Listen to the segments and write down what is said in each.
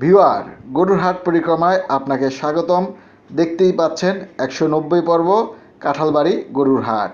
ভিওয়ার গরুর হাট পরিক্রমায় আপনাকে স্বাগতম। দেখতেই পাচ্ছেন একশো নব্বই পর্ব কাঁঠালবাড়ি গরুর হাট।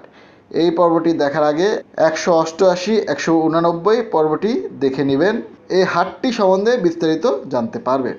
এই পর্বটি দেখার আগে একশো অষ্টআশি একশো উনানব্বই পর্বটি দেখে নেবেন। এই হাটটি সম্বন্ধে বিস্তারিত জানতে পারবেন।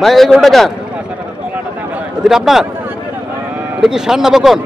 ভাই এই গরুটা কার? এটা আপনার? এটা কি সার না বকন?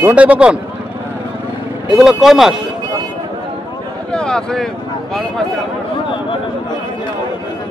দুটাই বকন? এগুলো কয় মাস?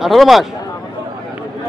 আঠারো মাস?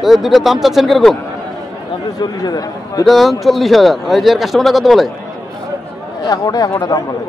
তো এই দুইটার দাম চাচ্ছেন কীরকম? দুইটা দাম চল্লিশ হাজার। আর এই যে কাস্টমারটা কত বলে? এগারোটা এগারোটা দাম বলে।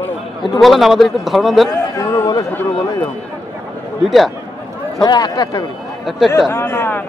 একটু বলেন আমাদের একটু ধারণা দেন। পনেরো বলে সতেরো বলে এরকম। দুইটা? হ্যাঁ, একটা একটা করি। একটা একটা?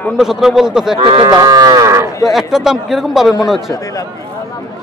পনেরো সতেরো বলতেছে একটা একটা দাম। তো একটার দাম কীরকম পাবেন মনে হচ্ছে?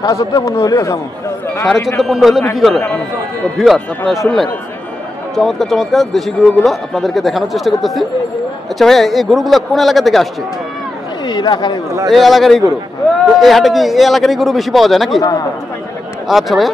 সাড়ে চোদ্দ পনেরো হলে সাড়ে চোদ্দ পনেরো হলে বিক্রি করবে? তো ভিউয়ার্স আপনারা শুনলেন। চমৎকার চমৎকার। দেশি গরুগুলো আপনাদেরকে দেখানোর চেষ্টা করতেছি। আচ্ছা ভাইয়া এই গরুগুলো কোন এলাকা থেকে আসছে? এই এলাকারই গরু। তো এই হাটে কি এই এলাকারই গরু বেশি পাওয়া যায় নাকি? আচ্ছা ভাইয়া।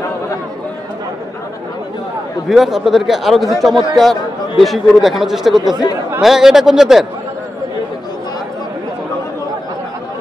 তো ভিউয়ার্স আপনাদেরকে আরও কিছু চমৎকার দেশি গরু দেখানোর চেষ্টা করতেছি। ভাইয়া এটা কোন জাতের?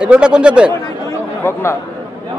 এই গরুটা কোন জাতের? বকনা।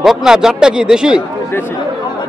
বকনা জাতটা কি দেশি।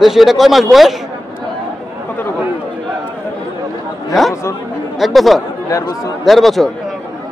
দেশি এটা কয় মাস বয়স? হ্যাঁ? এক বছর? দেড় বছর। দেড় বছর।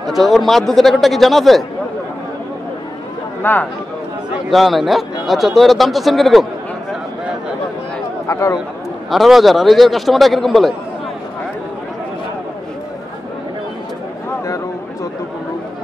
আচ্ছা ওর মাছ দুধের রেকর্ডটা কি জানা আছে? না। জানা নাই না? আচ্ছা তো এটার দাম চাচ্ছেন কীরকম? আঠারো। আঠারো হাজার। আর এই যে কাস্টমারটা কীরকম বলে?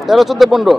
তেরো চোদ্দ পনেরো।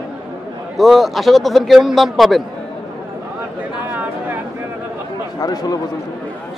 তো আশা করতেছেন কেমন দাম পাবেন? সাড়ে ষোলো পর্যন্ত।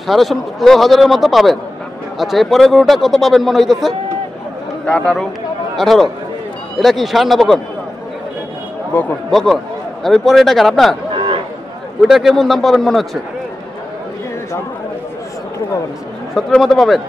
সাড়ে ষোলো হাজারের মতো পাবেন। আচ্ছা এই পরের গরুটা কত পাবেন মনে হইতেছে? আঠারো। আঠারো। এটা কি সার না বকন? বকন। বকন। আর ওই পরে এটা কার? আপনার? ওইটা কেমন দাম পাবেন মনে হচ্ছে? সতেরোর মতো পাবেন।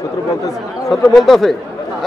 সতেরো বলতেছি। সতেরো বলতেছে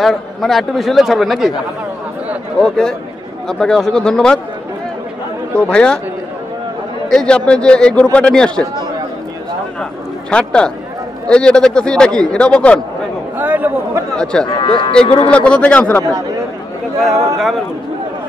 আর মানে একটু বেশি হলে ছাড়বেন নাকি? ওকে আপনাকে অসংখ্য ধন্যবাদ। তো ভাইয়া এই যে আপনি যে এই গরু কয়টা নিয়ে আসছেন? ষাটটা এই যে এটা দেখতেছি এটা কি? এটা বকন আচ্ছা তো এই গরুগুলো কোথা থেকে আনছেন আপনি?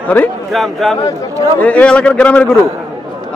সরি এই এলাকার গ্রামের গরু?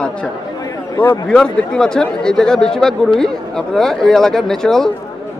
আচ্ছা তো ভিউয়ার্স দেখতে পাচ্ছেন এই জায়গায় বেশিরভাগ গরুই আপনারা এই এলাকার ন্যাচারাল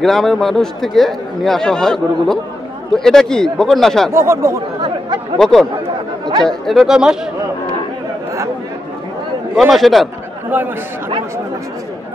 গ্রামের মানুষ থেকে নিয়ে আসা হয় গরুগুলো। তো এটা কি বকন না সার? বকন আচ্ছা এটা কয় মাস? কয় মাস এটার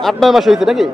আট নয় মাস হয়েছে নাকি?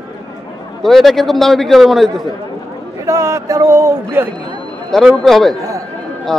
তো এটা কীরকম দামে বিক্রি হবে মনে হইতেছে? এটা তেরো উপরে আর কি। তেরোর উপরে হবে?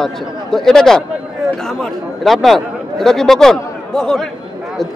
আচ্ছা। তো এটা কার? এটা আমার। এটা আপনার? এটা কি বকন? বকন।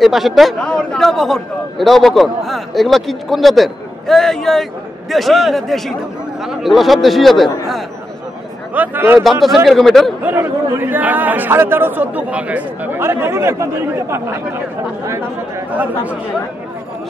এই পাশেরটা? এটাও বকন। এটাও বকন? হ্যাঁ। এগুলা কি কোন জাতের? এই এই দেশি না দেশি। এগুলো সব দেশি জাতের? হ্যাঁ। তো দাম চাচ্ছেন কীরকম এটার? এটা সাড়ে তেরো চোদ্দ।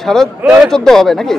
সাড়ে তেরো চোদ্দ হবে নাকি?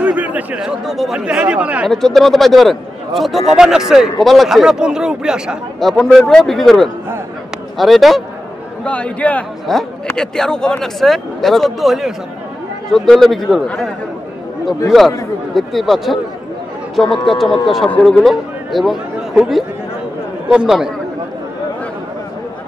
মানে চোদ্দের মতো পাইতে পারেন। চোদ্দ কবার লাগছে। কবার লাগছে? আমরা পনেরো উপরে আসা। পনেরো রুপে বিক্রি করবেন? হ্যাঁ। আর এটা? হ্যাঁ? এটা তেরো কবার লাগছে। চোদ্দ হলে চোদ্দ হলে বিক্রি করবেন? তো ভিউয়ার দেখতেই পাচ্ছেন চমৎকার চমৎকার সব গরুগুলো এবং খুবই কম দামে।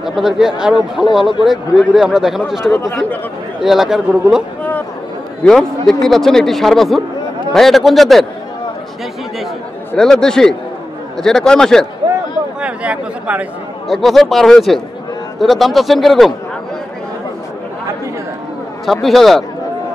আপনাদেরকে আরও ভালো ভালো করে ঘুরে ঘুরে আমরা দেখানোর চেষ্টা করতেছি এই এলাকার গরুগুলো। ভিউয়ার দেখতেই পাচ্ছেন এটি সার বাছুর। ভাই এটা কোন জাতের? দেশি দেশি। এটা হলো দেশি। আচ্ছা এটা কয় মাসের? এক বছর পার হয়েছে। এক বছর পার হয়েছে। তো এটার দাম চাচ্ছেন কীরকম? ছাব্বিশ হাজার।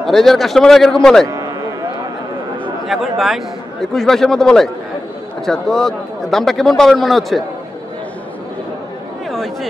আর এই যে কাস্টমাররা কীরকম বলে? একুশ বাইশ। একুশ বাইশের মতো বলে? আচ্ছা তো দামটা কেমন পাবেন মনে হচ্ছে? হয়েছে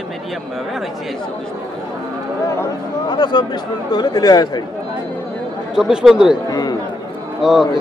চব্বিশ হয় পনেরো ওকে।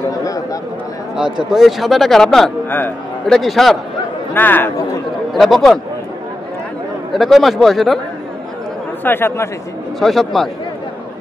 আচ্ছা তো এই সাদা টাকার আপনার? হ্যাঁ। এটা কি সার? না। এটা বকন? এটা কয় মাস বয়স এটার? ছয় সাত মাস হয়েছে। ছয় সাত মাস।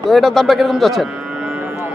তো এটার দামটা কীরকম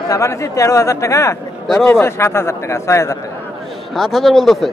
সাবান আছে তেরো হাজার টাকা তেরো হাজার? সাত হাজার টাকা ছয় হাজার টাকা। সাত হাজার বলতেছে?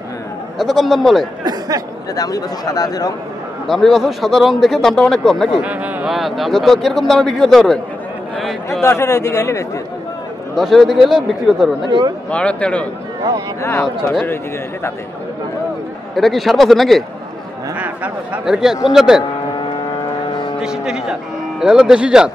এত কম দাম বলে? বছর সাদা আছে রং। বাছুর সাদা রং দেখে দামটা অনেক কম নাকি? আচ্ছা, তো কীরকম দামে বিক্রি করতে পারবেন? দশের ওইদিকে হলে বেশি দশের দিকে এলে বিক্রি করতে পারবেন নাকি? বারো তেরো। আচ্ছা। ওইদিকে হলে তাতে। এটা কি সার বাছুর নাকি? হ্যাঁ এটা কি কোন জাতের? দেশি দেশি জাত। এটা হলো দেশি জাত।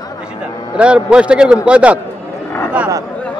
এটার বয়সটা কীরকম? কয় দাঁত?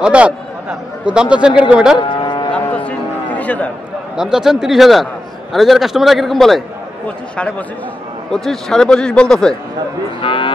অদাঁত। তো দাম চাচ্ছেন কীরকম এটার? দাম চাচ্ছেন তিরিশ হাজার। আর এই যার কাস্টমাররা কীরকম বলে? পঁচিশ সাড়ে পঁচিশ। পঁচিশ সাড়ে পঁচিশ বলতেছে।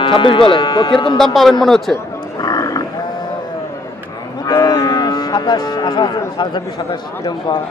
ছাব্বিশ বলে। তো কীরকম দাম পাবেন মনে হচ্ছে?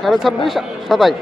সাড়ে ছাব্বিশ সাতাইশ?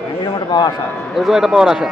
এরকম একটা পাওয়ার আশা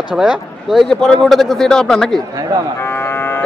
আচ্ছা ভাইয়া তো এই যে পরের গরুটা দেখতেছি এটা আপনার নাকি? হ্যাঁ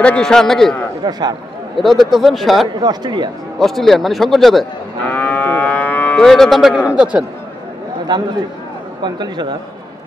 এটা কি সার নাকি? এটা সার এটাও দেখতেছেন সার অস্ট্রেলিয়া অস্ট্রেলিয়ান মানে শঙ্কর জাতে তো এটার দামটা কীরকম যাচ্ছেন? দাম পঁয়তাল্লিশ হাজার।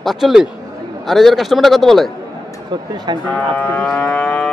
পাঁচচল্লিশ। আর এই যে কাস্টমারটা কত বলে?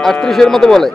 আটত্রিশের মতো বলে।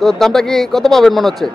তো দামটা কি কত পাবেন মনে হচ্ছে?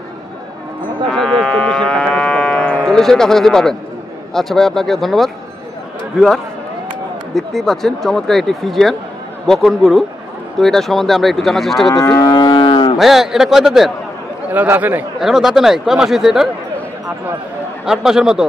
চল্লিশের কাছাকাছি পাবো। পাবেন। আচ্ছা ভাই আপনাকে ধন্যবাদ। ভিউয়ার দেখতেই পাচ্ছেন চমৎকার একটি ফিজিয়ান বকন গরু। তো এটা সম্বন্ধে আমরা একটু জানার চেষ্টা করতেছি। ভাইয়া এটা কয় দাঁতের? নাই। এখনও দাঁতে নাই? কয় মাস হয়েছে এটা? আট মাস। আট মাসের মতো।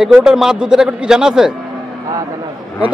এই গরুটার মা দুধের রেকর্ড কি জানা আছে। কত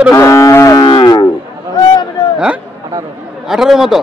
হ্যাঁ? আঠারো। আঠারোর মতো?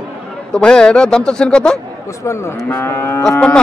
তো ভাইয়া এটার দাম চাচ্ছেন কত? পাঁচপান্ন।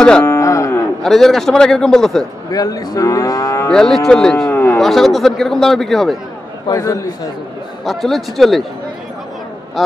হাজার? আর এই যে কাস্টমাররা কীরকম বলতেছে? বিয়াল্লিশ চল্লিশ। বিয়াল্লিশ চল্লিশ। তো আশা করতেছেন কীরকম দামে বিক্রি হবে? পাঁচচল্লিশ ছিচল্লিশ।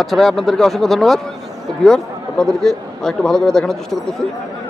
আচ্ছা ভাই আপনাদেরকে অসংখ্য ধন্যবাদ। তো ভিউয়ার আপনাদেরকে একটু ভালো করে দেখানোর চেষ্টা করতেছি।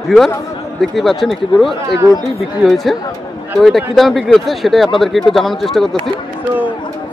ভিউয়ার দেখতেই পাচ্ছেন একটি গরু এই গরুটি বিক্রি হয়েছে। তো এটা কী দামে বিক্রি হচ্ছে সেটাই আপনাদেরকে একটু জানানোর চেষ্টা করতেছি।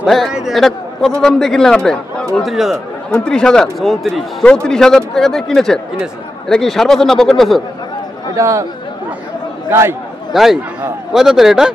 ভাই এটা কত দাম দিয়ে কিনলেন আপনি? উনত্রিশ হাজার। উনত্রিশ হাজার? চৌত্রিশ। চৌত্রিশ হাজার টাকা দিয়ে কিনেছেন? কিনেছি। এটা কি সার বছর না বকর বছর? এটা গাই। গাই? হ্যাঁ। কয় দাঁতের এটা?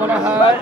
মনে হয়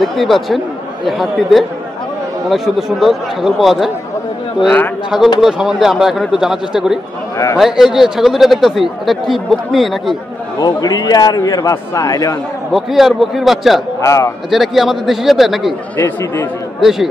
দেখতেই পাচ্ছেন এই হাটটিতে অনেক সুন্দর সুন্দর ছাগল পাওয়া যায়। তো এই ছাগলগুলো সম্বন্ধে আমরা এখন একটু জানার চেষ্টা করি। ভাই এই যে ছাগল দুটো দেখতেছি এটা কি বকনি নাকি? বগড়ি আর উয়ের বাচ্চা আইলেন বকরি আর বকরির বাচ্চা? হ্যাঁ। আচ্ছা এটা কি আমাদের দেশি জাতের নাকি? দেশি দেশি। দেশি।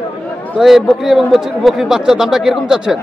তো এই বকরি এবং বকরির বাচ্চার দামটা কীরকম চাচ্ছেন?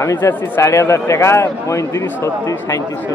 আমি চাচ্ছি চারি হাজার টাকা পঁয়ত্রিশ ছত্রিশ সাঁত্রিশশো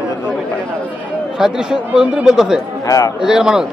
সাঁত্রিশশো পর্যন্তই বলতেছে? হ্যাঁ। এই জায়গার মানুষ।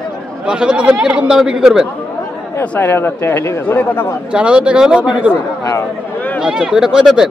তো আশা করতেছেন কীরকম দামে বিক্রি করবেন? এ চারি হাজার টাকা হলে চার হাজার টাকা হলেও বিক্রি করবেন। হ্যাঁ। আচ্ছা তো এটা কয় দাঁতের?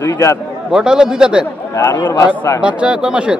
দুই দাঁত। বড়টা হলো দুই দাঁতের? আর ওর বাচ্চা বাচ্চা কয় মাসের?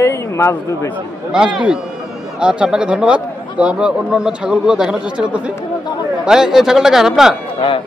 এই মাছ দু বেশি। মাস দুই। আচ্ছা আপনাকে ধন্যবাদ। তো আমরা অন্য অন্য ছাগলগুলো দেখানোর চেষ্টা করতেছি। ভাই এই ছাগলটা কার আপনার? হ্যাঁ।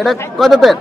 এটা কয় দাঁতের?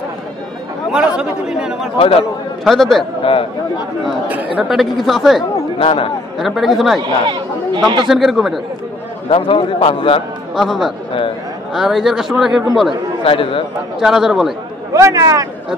আমারও ছবি তুলি নেন আমার ছয় দাঁত। ছয় দাঁতের? হ্যাঁ। আচ্ছা এটার পেটে কি কিছু আছে? না না। এখন পেটে কিছু নাই? দাম চাচ্ছেন কীরকম এটার দাম পাঁচ হাজার। পাঁচ হাজার। হ্যাঁ। আর এই যে কাস্টমাররা কীরকম বলে? ষাট হাজার। চার হাজার বলে।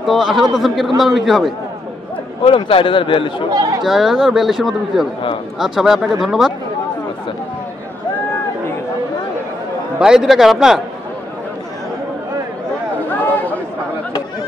তো আশা করতেছেন কীরকম দামে বিক্রি হবে? ওরকম ষাট হাজার বিয়াল্লিশশো চার হাজার বিয়াল্লিশের মতো বিক্রি হবে। হ্যাঁ। আচ্ছা ভাই আপনাকে ধন্যবাদ। আচ্ছা। ভাই দুটা কার আপনার?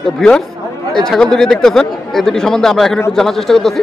তো ভিউয়ার্স এই ছাগল দুটি দেখতেছেন এই দুটি সম্বন্ধে আমরা এখন একটু জানার চেষ্টা করতেছি।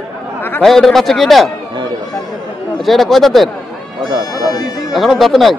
ভাই এটার বাচ্চা কি এটা? আচ্ছা এটা কয় দাঁতের? এখনও দাঁতে নাই?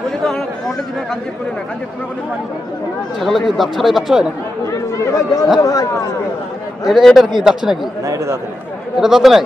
ছাগলের কি দাঁত ছাড়াই বাচ্চা হয় নাকি? এটা এটার কি যাচ্ছে নাকি? এটা দাঁতে নাই।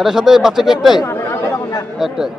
এটার সাথে বাচ্চা কি একটাই? একটাই।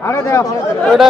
এটা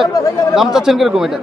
দাম চাচ্ছেন কীরকম এটা?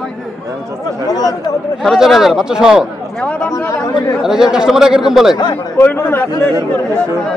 সাড়ে চার হাজার বাচ্চা সহ। আর এই যে কাস্টমাররা কীরকম বলে?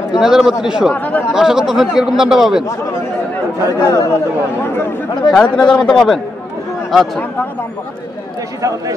তিন হাজার বত্রিশশো। আশা করতেছেন কীরকম দামটা পাবেন? সাড়ে তিন হাজার মতো পাবেন? আচ্ছা।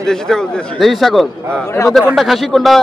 দেশি ছাগল দেশি। দেশি ছাগল? এর মধ্যে কোনটা খাসি কোনটা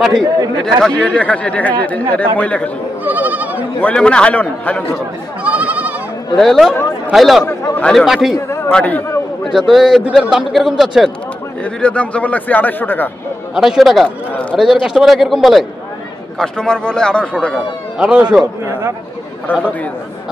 পাঠি এটা খাসি এটা খাসি এটা খাসি এটা এটা মহিলা খাসি। মহিলা মানে হাইলন হাইলন ছাগল। এটা হলো হাইলন আর হাইলন। পাঠি পাটি আচ্ছা তো এই দুটার দাম কীরকম যাচ্ছেন? এই দুইটার দাম সবার লাগছে আড়াইশো টাকা। আড়াইশো টাকা। আর এই যে কাস্টমাররা কীরকম বলে? কাস্টমার বলে আঠারোশো টাকা। আঠারোশো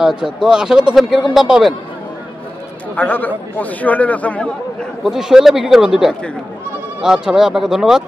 আচ্ছা তো আশা করতেছেন কীরকম দাম পাবেন? আঠারো পঁচিশশো হলে বেসামো পঁচিশশো হলে বিক্রি করবেন দুইটা। আচ্ছা ভাই আপনাকে ধন্যবাদ।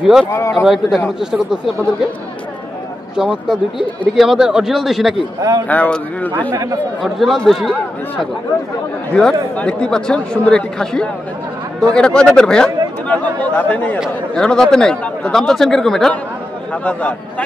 ভিউয়ার আমরা একটু দেখানোর চেষ্টা করতেছি আপনাদেরকে। চমৎকার দুইটি। এটা কি আমাদের অরিজিনাল দেশি নাকি? হ্যাঁ original দেশি। অরিজিনাল দেশি। ছাগল ভিউয়ার দেখতেই পাচ্ছেন সুন্দর একটি খাসি। তো এটা কয় দাঁতের ভাইয়া? এখনও। দাঁতে নেই। তো দাম চাচ্ছেন কীরকম এটা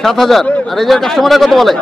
সাত হাজার। আর এই যে কাস্টমাররা কত বলে।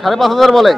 সাড়ে পাঁচ হাজার বলে।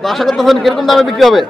তো আশা করতেছেন কীরকম দামে বিক্রি হবে?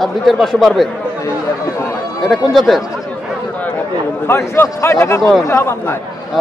আর দুই চার পাঁচশো বাড়বে? এটা কোন জাতের?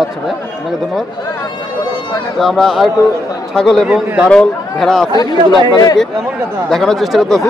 আচ্ছা ভাই আপনাকে ধন্যবাদ। তো আমরা আর একটু ছাগল এবং দারল ভেড়া আছে সেগুলো আপনাদেরকে দেখানোর চেষ্টা করতেছি।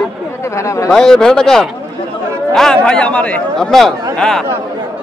ভাই এই ভেড়াটা কার? হ্যাঁ ভাই আমারে। আপনার? হ্যাঁ।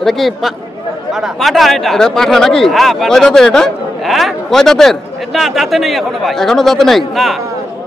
এটা কি পাটা এটা। এটা পাঠা নাকি? হ্যাঁ, কয় দাঁতের এটা? হ্যাঁ। কয় দাঁতের? না দাঁতে নেই এখনও ভাই। এখনও দাঁতে নেই? না।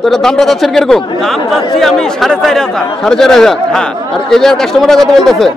তো এটা দামটা যাচ্ছেন কীরকম? দাম চাচ্ছি আমি সাড়ে চার হাজার। সাড়ে চার হাজার? হ্যাঁ। আর এই যে কাস্টমাররা কত বলতেছে?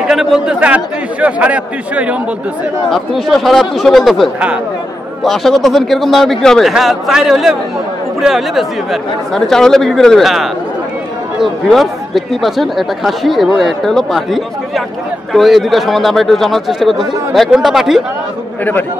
এখানে বলতেছে আটত্রিশশো সাড়ে আটত্রিশশো এরকম বলতেছে। আটত্রিশশো সাড়ে আটত্রিশশো বলতেছে? হ্যাঁ। তো আশা করতেছেন কীরকম দামে বিক্রি হবে? হ্যাঁ চাইরে হলে উপরে হলে বেশি হবে সাড়ে চার হলে বিক্রি করে দেবে? হ্যাঁ। তো ভিউয়ার্স দেখতেই পাচ্ছেন এটা খাসি এবং একটা হলো পাঠি তো এই দুইটা সম্বন্ধে আমরা একটু জানার চেষ্টা করতেছি। ভাই কোনটা এটা পাটি।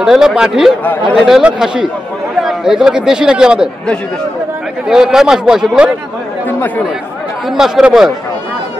এটা হলো পাঠি আর এটা হলো খাসি। এগুলো কি দেশি নাকি আমাদের? দেশি কয় মাস বয়স এগুলো তিন মাস তিন মাস করে বয়স।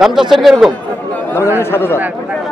দাম চাচ্ছেন কীরকম দাম জানি সাত হাজার।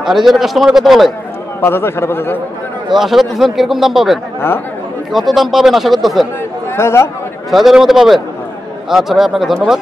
আর এই যে কাস্টমার কত বলে? পাঁচ হাজার সাড়ে পাঁচ হাজার। তো আশা করতেছেন কীরকম দাম পাবেন? হ্যাঁ। কত দাম পাবেন আশা করতেছেন? ছয় হাজার। ছয় হাজারের মতো পাবেন? আচ্ছা ভাই আপনাকে ধন্যবাদ।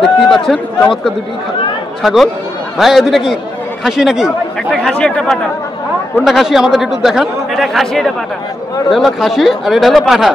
দেখতেই পাচ্ছেন চমৎকার দুটি ছাগল। ভাই এই দুটা কি খাসি নাকি? একটা খাসি একটা পাটা কোনটা খাসি আমাদের একটু দেখান? এটা খাসি এটা পাটা এটা হলো খাসি আর এটা হলো পাঠা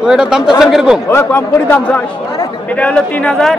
তো এটার দাম চাচ্ছেন কীরকম? কম করে দাম চাই। এটা হলো তিন হাজার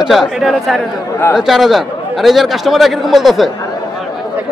আচ্ছা। এটা হলো চার হাজার। এটা চার হাজার। আর এই যে কাস্টমাররা কীরকম বলতেছে?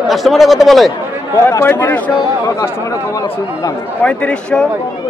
কাস্টমাররা কত বলে? পঁয়ত্রিশশো। পঁয়ত্রিশশো।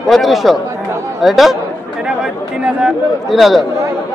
পঁয়ত্রিশশো। আর এটা? এটা ভাই তিন হাজার। তিন হাজার।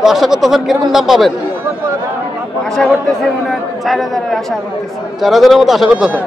তো আশা করতেছেন কীরকম দাম পাবেন? আশা করতেছি মনে হয় চার হাজারের আশা করতেছি। চার হাজারের মতো আশা করতেছে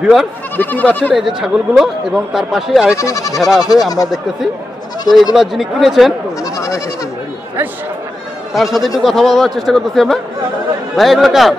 ভিউয়ার দেখতেই পাচ্ছেন এই যে ছাগলগুলো এবং তার পাশে আরেকটি ভেড়া আছে আমরা দেখতেছি। তো এগুলো যিনি কিনেছেন তার সাথে একটু কথা বলার চেষ্টা করতেছি আমরা। ভাই এগুলো কার?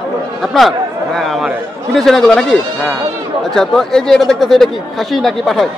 আপনার? হ্যাঁ আমার। কিনেছেন এগুলো নাকি? হ্যাঁ। আচ্ছা তো এই যে এটা দেখতেছি এটা কি খাসি নাকি পাঠায়?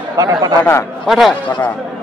পাঠা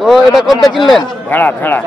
তো এটা কতটা কিনলেন? ভেড়া ভেড়া।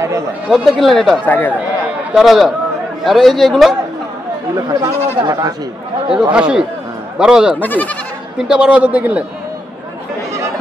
কতটা কিনলেন এটা? চারি হাজার। চার হাজার। আর এই যে এগুলো? খাসি। এগুলো খাসি। বারো হাজার নাকি? তিনটা বারো হাজার দিয়ে কিনলেন?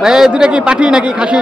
ভাই দুটা কি পাঠি নাকি খাসি?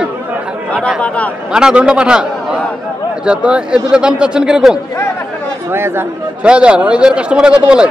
পাঠা দণ্ড পাঠা? আচ্ছা তো এই দুটো দাম চাচ্ছেন কীরকম? ছয় হাজার। ছয় হাজার। আর এই যে কাস্টমাররা কত বলে?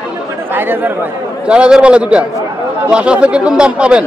চার হাজার বলে দুটা তো আশা আছে কীরকম দাম পাবেন?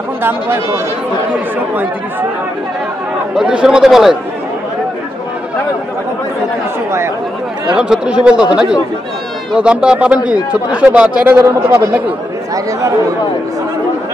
এখন দাম পঁয়ত্রিশশো পঁয়ত্রিশের মতো বলে। এখন ছত্রিশশো বলতেছে নাকি? তো দামটা পাবেন কি? ছত্রিশশো বা চার হাজারের মতো পাবেন নাকি?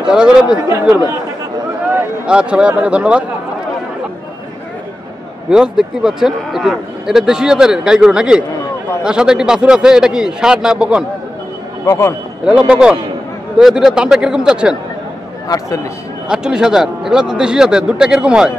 চার হাজার চার বিক্রি করবেন। আচ্ছা ভাই আপনাকে ধন্যবাদ। বিহস দেখতেই পাচ্ছেন এটি এটা দেশি জাতের গাই গরু নাকি? তার সাথে একটি বাছুর আছে এটা কি ষাট না বকন? কখন এটা হলো বকন। তো এই দুটোর দামটা কীরকম চাচ্ছেন? আটচল্লিশ। আটচল্লিশ হাজার। এগুলো তো দেশি জাতের দুধটা কীরকম হয়?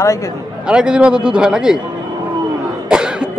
আড়াই কেজি। আড়াই কেজির মতো দুধ হয় নাকি?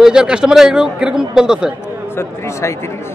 তো এই যার কাস্টমার এগুলো কীরকম বলতেছে? ছত্রিশ সাঁত্রিশ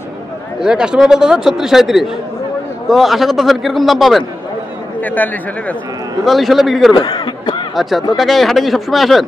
এদের কাস্টমার বলতেছে ছত্রিশ সাঁত্রিশ তো আশা করতেছেন কীরকম দাম পাবেন? তেতাল্লিশ হলে তেতাল্লিশ হলে বিক্রি করবেন। আচ্ছা তো কাকা এই হাটে কি সবসময় আসেন?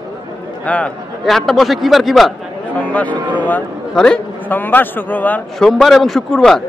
হ্যাঁ। এই হাটটা বসে কিবার কিবার? সোমবার শুক্রবার। সরি সোমবার শুক্রবার। সোমবার এবং শুক্রবার?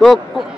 তো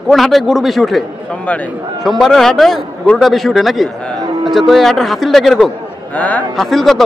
কোন হাটে গরু বেশি উঠে? সোমবারে। সোমবারের হাটে গরুটা বেশি উঠে নাকি? হ্যাঁ। আচ্ছা তো এই হাটের হাসিলটা কীরকম? হ্যাঁ। হাসিল কত?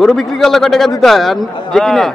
গরু বিক্রি করলে কয় টাকা দিতে হয়? আর যে কিনে?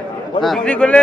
হ্যাঁ। বিক্রি করলে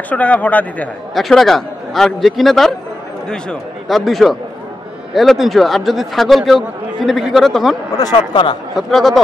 একশো টাকা ফোটা দিতে হয়। একশো টাকা। আর যে কিনে তার? দুইশো। তার দুইশো। এলো তিনশো। আর যদি ছাগল কেউ কিনে বিক্রি করে তখন? ওটা শতকরা। সতেরো কত?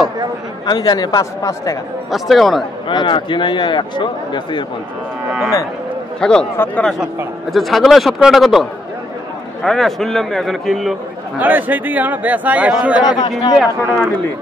আমি জানি পাঁচ পাঁচ টাকা। পাঁচ টাকা মনে হয়। আচ্ছা। কিনাই একশো বেশি পঞ্চাশ। ছাগল? শতকরা শতকরা। আচ্ছা ছাগলের শতকরাটা কত? আরে না শুনলাম একজন কিনলো। আরে সেই দিকে আমরা বেসাই একশো টাকা কিনলে একশো টাকা নিলি।